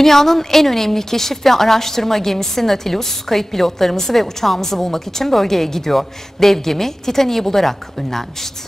Dünyanın en önemli keşif ve araştırma gemisi Nautilus, kayıp pilotlarımızı ve uçağımızı bulmak için bölgeye gidiyor. Dev gemi Titanic'i bularak ünlenmişti.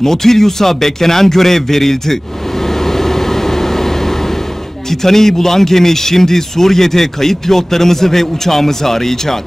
Nautilus'a beklenen görev verildi. Titanic'i bulan gemi şimdi Suriye'de kayıp pilotlarımızı ve uçağımızı arayacak.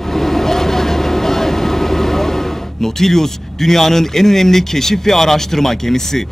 Nautilus, dünyanın en önemli keşif ve araştırma gemisi.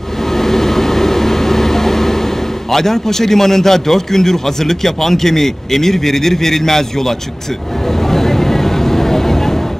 Haydarpaşa Limanı'nda 4 gündür hazırlık yapan gemi emir verilir verilmez yola çıktı.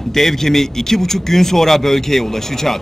Dev gemi iki buçuk gün sonra bölgeye ulaşacak.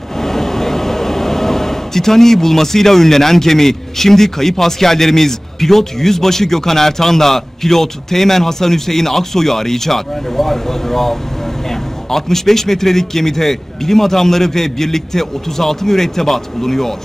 Titanic'i bulmasıyla ünlenen gemi, şimdi kayıp askerlerimiz pilot Yüzbaşı Gökhan Ertan'la pilot Teğmen Hasan Hüseyin Aksoy'u arayacak. Underwater, those are all cameras. 65 metrelik gemide bilim adamları ve birlikte 36 mürettebat bulunuyor.